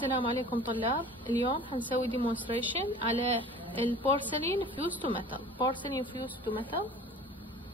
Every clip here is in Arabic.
السلام عليكم طلاب. اليوم حنسوي demonstration على ال porcelain fused to metal. Porcelain fused to metal.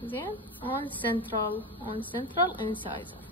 زين. On central on central incisor.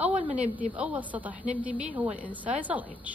أول ما نبدي بأول سطح نبدي به هو ال incisal edge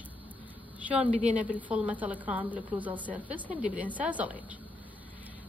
شلون بدينا بال full metal crown بال occlusal surface نبدي بال incisal edge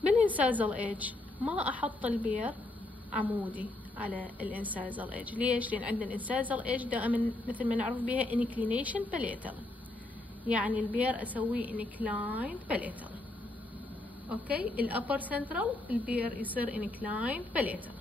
بال incisal edge ما أحط ال bur عمودي على ال incisal edge ليش؟ لأن عندنا ال incisal edge دائما مثل ما نعرف بها inclination palatal يعني ال bur اسويه incline palatal okay؟ ال upper central ال bur يصير incline palatal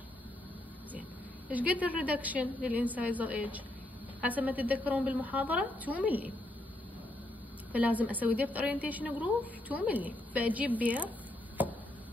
زين. إيش قد ال reduction لل incisal edge حسب ما تتذكرون بالمحاضرة 2 ملي فلازم أسوي depth orientation groove 2 ملي فأجيب bur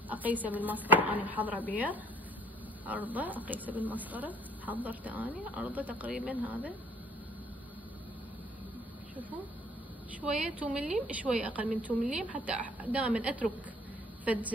أقيسه بالمسطره أنا محضره bur. عرضه أقيسه بالمسطرة حضرته أني عرضه تقريبا هذا. شوفوا شوية two مليم شوية أقل من two مليم حتى دائما أترك فد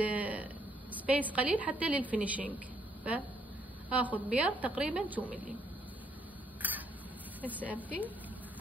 space قليل حتى لل finishing فآخذ bur تقريبا two مليم. هسه أبدي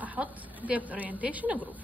أحط depth orientation groove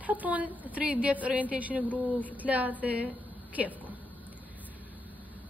تحطون تريد depth orientation groove ثلاثة كيفكم؟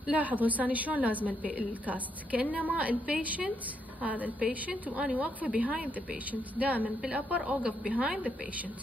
لاحظوا هسه شلون لازم ال cast كانما ال patient هذا ال patient واني واقفة behind the patient. دائما بال upper أوقف behind the patient.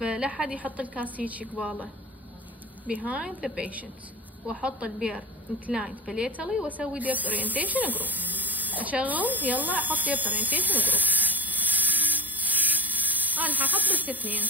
فلا حد يحط ال cast هيجي قباله behind the patient. وأحط ال bur inclined palatally وأسوي depth orientation groove. أشغل يلا أحط depth orientation groove. أنا ححط بس اثنين.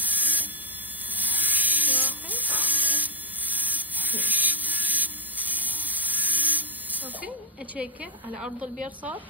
okay اشيكه على عرض ال bur صار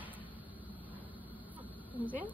زين.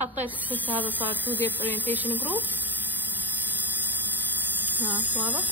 حطيت قلت هذا صار two depth orientation groove ها واضح؟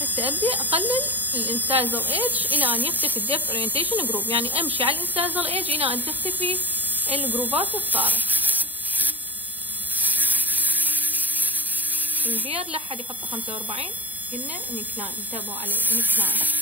هسه ابدي أقلل ال incisal edge إلى أن يختفي ال depth orientation groove يعني أمشي على ال incisal edge إلى أن تختفي الجروفات الصارت البير لا حد يحطه خمسة وأربعين. قلنا انكلاين انتبهوا على انكلاين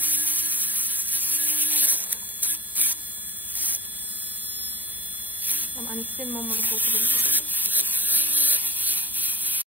طبعا السن مو مضبوط بالبير